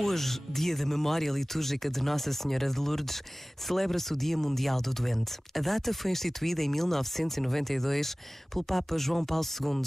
Hoje, dia da memória litúrgica de Nossa Senhora de Lourdes, celebra-se o Dia Mundial do Doente. A data foi instituída em 1992 pelo Papa João Paulo II,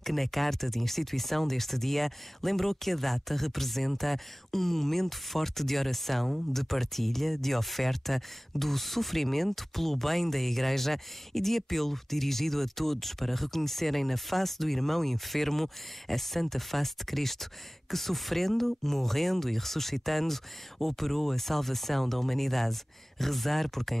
que na carta de instituição deste dia lembrou que a data representa um momento forte de oração, de partilha, de oferta, do sofrimento pelo bem da Igreja e de apelo dirigido a todos para reconhecerem na face do irmão enfermo a santa face de Cristo, que sofrendo, morrendo e ressuscitando, operou a salvação da humanidade. Rezar por quem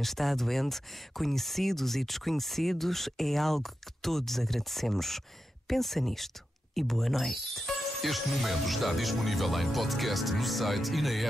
está doente, conhecidos e desconhecidos, é algo que todos agradecemos. Pensa nisto e boa noite. Este momento está disponível em podcast no site e na app.